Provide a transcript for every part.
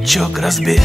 скачок, разбег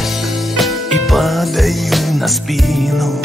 И падаю на спину.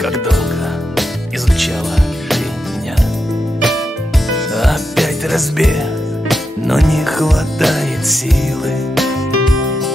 Как долго изучала ты меня. Опять разбег, но не хватает силы.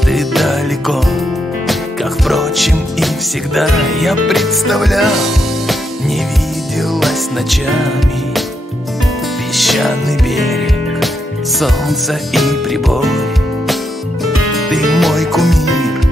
Ты далеко, как впрочем и всегда. Я представлял, не виделась ночами. Песчаный берег, солнце и прибой мой кумир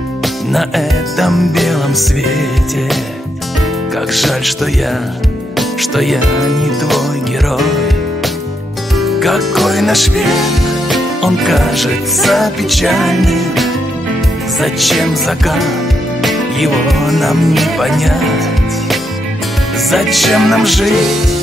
на этом белом свете. Как жаль, что я, что я не твой герой. Какой наш век, он кажется печальным. Зачем закат, его нам не понять? Зачем нам жить,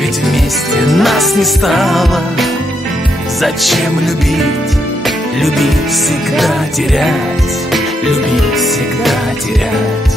ведь вместе нас не стало? Зачем любить, любить всегда терять. Любить всегда терять.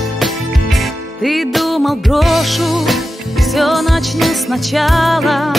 Ты думал брошу, все начну сначала.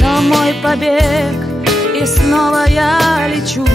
Но мой побег, и снова я лечу.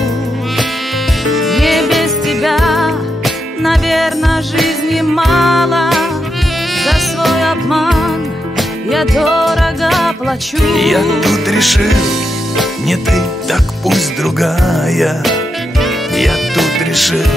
Не без тебя, наверное, жизни мало. За свой обман я дорого плачу. Я тут решил, не ты, так пусть другая. Я тут решил,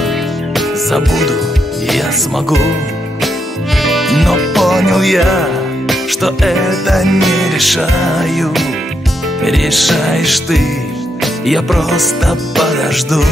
забуду, я смогу. Но понял я, что это не решаю. Решаешь ты, я просто подожду.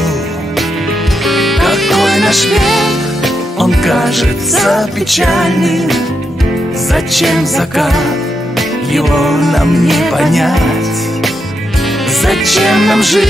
Какой наш век, он кажется печальным. Зачем закат, его нам не понять Зачем нам жить,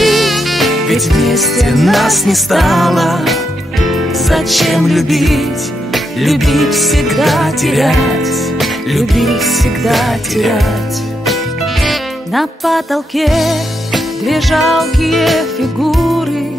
ведь вместе нас не стало. Зачем любить, любить всегда терять. Любить всегда терять. На потолке две жалкие фигуры.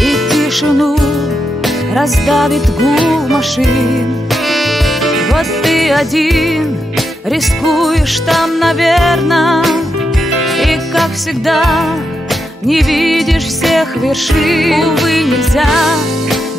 И тишину раздавит гул машин. Вот ты один рискуешь там, наверное всегда, не видишь всех вершин. Увы, нельзя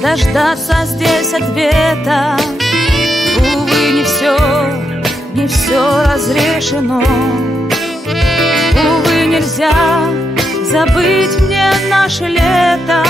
дождаться здесь ответа. Увы, не все, не все разрешено. Увы, нельзя забыть мне наше лето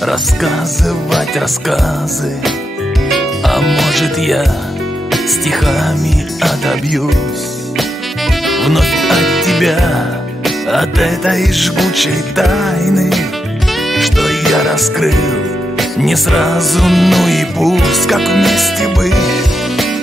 рассказывать рассказы. А может я стихами отобьюсь? Вновь от тебя, от этой жгучей тайны Что я раскрыл не сразу, ну и пусть Как вместе быть,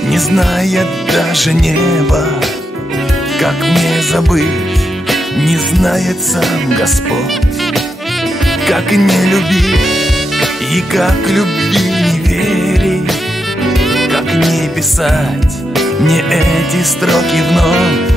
не знает даже небо Как мне забыть, не знает сам Господь как не любить и как любви не верить Как не писать мне эти строки вновь.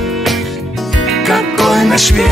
Какой наш век,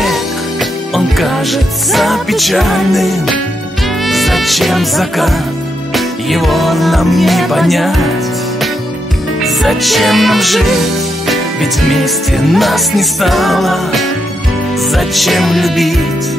он кажется печальным. Зачем закат, его нам не понять? Зачем нам жить, ведь вместе нас не стало? Зачем любить,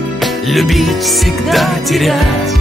любить всегда терять.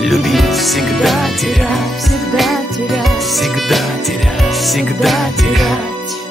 Любить всегда терять, Всегда терять. Всегда терять, всегда терять